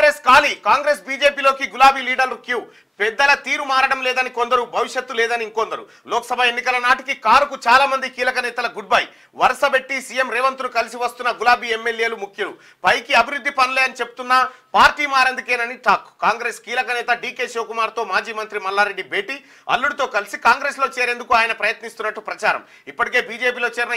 ఖాళీ. కాంగ్రెస్ బీజేపీలోకి గులాబీ లీడర్లు క్యూ. పెద్దల తీరు మారడం లేదని కొందరు భవిష్యత్తు లేదని ఇంకొందరు. లోక్సభ ఎన్నికల నాటికి కారుకు చాలా మంది కీలక నేతల గుడ్ బై. వరుస పెట్టి సీఎం రేవంత్ను కలిసి వస్తున్న గులాబీ ఎమ్మెల్యేలు ముఖ్యులు. పైకి అభివృద్ధి పనులే అని చెప్తున్నా పార్టీ మారేందుకేనని టాక్. కాంగ్రెస్ కీలక నేత డీకే శివకుమార్తో మాజీ మంత్రి మల్లారెడ్డి భేటీ. అల్లుడితో కలిసి కాంగ్రెస్లో చేరేందుకు ఆయన ప్రయత్నిస్తున్నట్టు ప్రచారం. ఇప్పటికే బీజేపీలో చేరిన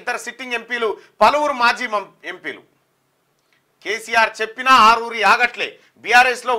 ఇద్దరు సిట్టింగ్ ఎంపీలు పలువురు మాజీ ఎంపీలు. కేసీఆర్ చెప్పినా ఆరూరి ఆగట్లే. బీఆర్ఎస్లో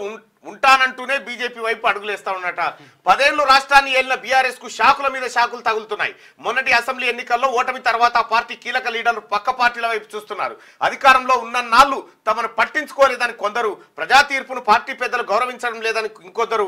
ఉంటానంటూనే బీజేపీ వైపు అడుగులేస్తా ఉన్నట. పదేళ్ళు రాష్ట్రాన్ని ఏలిన బీఆర్ఎస్కు షాకుల మీద షాకులు తగులుతున్నాయి. మొన్నటి అసెంబ్లీ ఎన్నికల్లో ఓటమి తర్వాత పార్టీ కీలక లీడర్లు పక్క పార్టీల వైపు చూస్తున్నారు. అధికారంలో ఉన్న నాళ్ళు తమను పట్టించుకోలేదని కొందరు ప్రజా తీర్పును పార్టీ పెద్దలు గౌరవించడం లేదని ఇంకొందరు.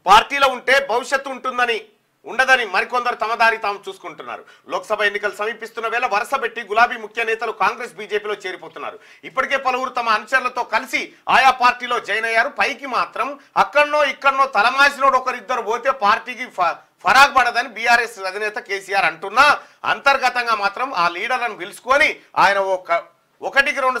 పార్టీలో ఉంటే భవిష్యత్తు ఉంటుందని ఉండదని మరికొందరు తమ దారి తాము చూసుకుంటున్నారు. లోక్సభ ఎన్నికలు సమీపిస్తున్న వేళ వరుస పెట్టి గులాబీ ముఖ్య నేతలు కాంగ్రెస్ బీజేపీలో చేరిపోతున్నారు. ఇప్పటికే పలువురు తమ అనుచరులతో కలిసి ఆయా పార్టీలో జాయిన్ అయ్యారు. పైకి మాత్రం అక్కడనో ఇక్కడనో తలమాసినోడు ఒకరిద్దరు పోతే పార్టీకి ఫ- ఫరాక్ పడదని బీఆర్ఎస్ అధినేత కేసీఆర్ అంటున్నా. అంతర్గతంగా మాత్రం ఆ లీడర్లను పిలుచుకొని ఆయన ఒక ఒకటికి రెండు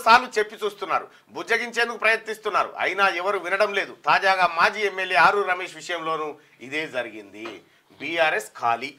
సార్లు చెప్పి చూస్తున్నారు. బుజ్జగించేందుకు ప్రయత్నిస్తున్నారు. అయినా ఎవరు వినడం లేదు. తాజాగా మాజీ ఎమ్మెల్యే ఆరు రమేష్ విషయంలోనూ ఇదే జరిగింది. బీఆర్ఎస్ ఖాళీ.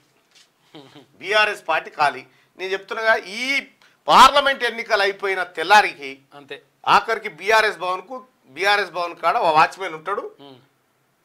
బీఆర్ఎస్ పార్టీ ఖాళీ. నేను చెప్తున్నాగా ఈ పార్లమెంట్ ఎన్నికలు అయిపోయిన తెల్లారికి అంతే. ఆఖరికి బీఆర్ఎస్ భవన్కు బీఆర్ఎస్ భవన్ కాడ వాచ్మెన్ ఉంటాడు.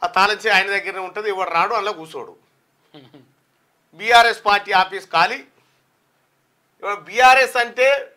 ఆ తాళంచి ఆయన దగ్గరనే ఉంటుంది ఎవడు రాడు అందులో కూర్చోడు. బీఆర్ఎస్ పార్టీ ఆఫీస్ ఖాళీ. బీఆర్ఎస్ అంటే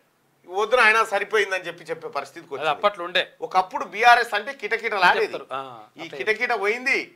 వద్దున ఆయన సరిపోయిందని చెప్పి చెప్పే పరిస్థితికి అప్పట్లో ఉండే. ఒకప్పుడు బీఆర్ఎస్ అంటే కిటకిటలాడేది. చెప్తారు. ఆ, ఈ. కిటకిట పోయింది.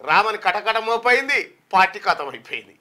రామని కటకట మోపోయింది పార్టీ కథం అయిపోయింది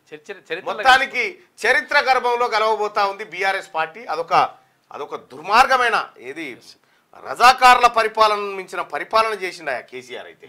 మొత్తానికి చరిత్ర గర్భంలో గెలవబోతా ఉంది బీఆర్ఎస్ పార్టీ. అదొక అదొక దుర్మార్గమైన ఏది రజాకారుల పరిపాలన మించిన పరిపాలన చేసిండు ఆ కేసీఆర్ అయితే.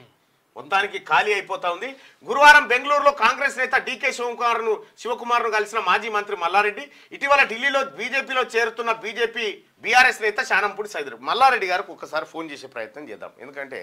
మొత్తానికి ఖాళీ అయిపోతా ఉంది. గురువారం బెంగళూరులో కాంగ్రెస్ నేత డీకే శివకుమార్ను శివకుమార్ను కలిసిన మాజీ మంత్రి మల్లారెడ్డి. ఇటీవల ఢిల్లీలో బీజేపీలో చేరుతున్న బీజేపీ బీఆర్ఎస్ నేత శానంపూడి సైదరు. మల్లారెడ్డి గారికి ఒకసారి ఫోన్ చేసే ప్రయత్నం చేద్దాం. ఎందుకంటే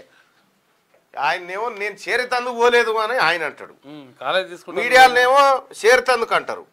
ఆయన్నేమో నేను చేరేతందుకు పోలేదు అని ఆయన అంటాడు. కాలేజ్ తీసుకుంటే మీడియాలనేమో చేరుతందుకు అంటారు.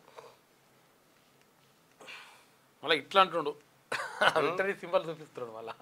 మళ్ళీ ఇట్లా అంటుండు. విక్టరీ సింబల్ చూపిస్తున్నాడు మళ్ళా.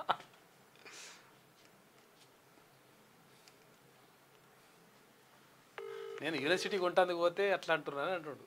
నేను యూనివర్సిటీ కొంటానికి పోతే అట్లా అంటున్నాను అంటుండు.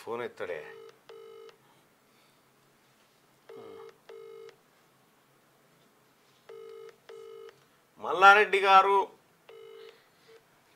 ఫోన్ ఎత్తాడే మల్లారెడ్డి గారు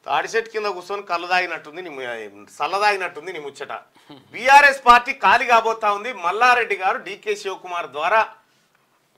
తాడిసెట్ కింద కూర్చొని కళ్ళు తాగినట్టుంది నీ తాగినట్టుంది నీ ముచ్చట బీఆర్ఎస్ పార్టీ ఖాళీ కాబోతా ఉంది మల్లారెడ్డి గారు డీకే శివకుమార్ ద్వారా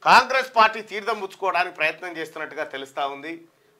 కాంగ్రెస్ పార్టీ తీర్థం పుచ్చుకోవడానికి ప్రయత్నం చేస్తున్నట్టుగా తెలుస్తూ ఉంది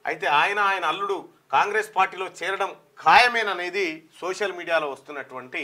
అయితే ఆయన ఆయన అల్లుడు కాంగ్రెస్ పార్టీలో చేరడం ఖాయమేననేది సోషల్ మీడియాలో వస్తున్నటువంటి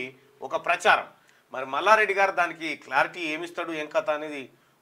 ఒక ప్రచారం. మరి మల్లారెడ్డి గారు దానికి క్లారిటీ ఏమిస్తాడు ఏం కథ అనేది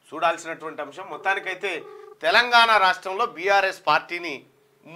చూడాల్సినటువంటి అంశం. మొత్తానికైతే తెలంగాణ రాష్ట్రంలో బీఆర్ఎస్ పార్టీని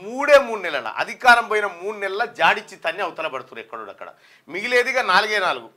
మూడే మూడు నెలల అధికారం పోయిన మూడు నెలల జాడిచ్చి తన్ని అవతల పడుతున్నారు ఎక్కడో అక్కడ. మిగిలేదిగా నాలుగే నాలుగు.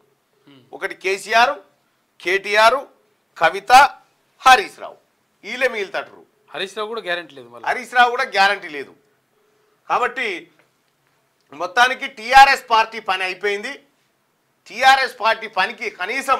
ఒకటి కేసీఆర్ కేటీఆర్ కవిత హరీష్ రావు. వీళ్ళే మిగులుతారు హరీష్ రావు కూడా గ్యారెంటీ లేదు మళ్ళీ. హరీష్ రావు కూడా గ్యారంటీ లేదు. కాబట్టి మొత్తానికి టీఆర్ఎస్ పార్టీ పని అయిపోయింది. టీఆర్ఎస్ పార్టీ పనికి కనీసం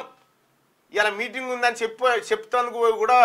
ఇలా మీటింగ్ ఉందని చెప్పు చెప్తానికి కూడా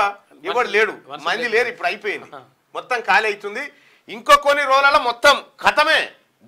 ఎవడు లేడు. మంది. లేరు ఇప్పుడు అయిపోయింది. మొత్తం ఖాళీ అవుతుంది. ఇంకో కొన్ని రోజులలో మొత్తం కథమే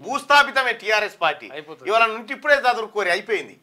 భూస్థాపితమే టీఆర్ఎస్ పార్టీ. ఇవాళ నుండి ఇప్పుడే చదువుకోరి అయిపోయింది.